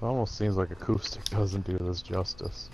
It almost seems like acoustic doesn't do this justice.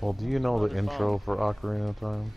Well, do you know the intro for Ocarina of Time?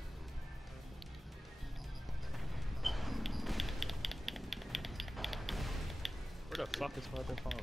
The fuck is my other phone?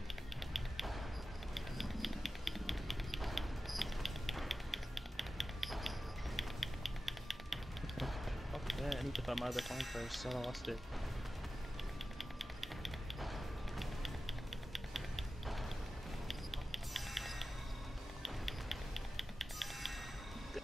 Fuck I need to find my other phone first, so I lost it.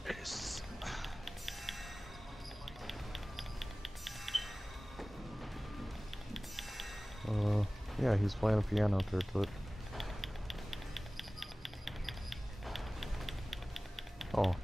This. Uh. Yeah, he's playing a piano turtlet. Oh,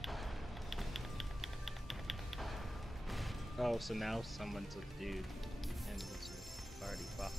Oh, so now someone's a dude and it's a party fuck.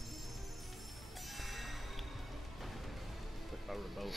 With a remote.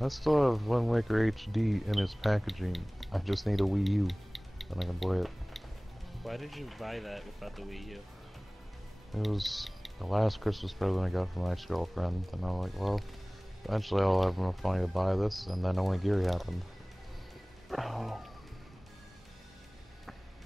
I still have Wind Waker HD in its packaging. I just need a Wii U, and I can play it. Why did you buy that without the Wii U? It was the last Christmas present I got from my ex-girlfriend, and I was like, well, eventually I'll have enough money to buy this, and then Onigiri happened. Oh.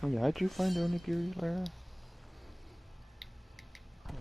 Oh yeah, how'd you find Onigiri, Lara?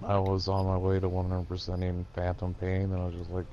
I was on my way to 100%ing Phantom Pain, and I was just like,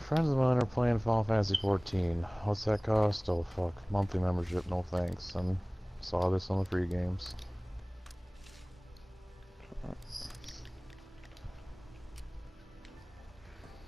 friends of mine are playing Final Fantasy 14. What's that cost? Oh fuck, monthly membership, no thanks. And saw this on the free games.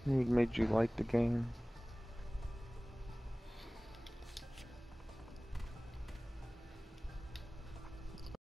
What made you like the game?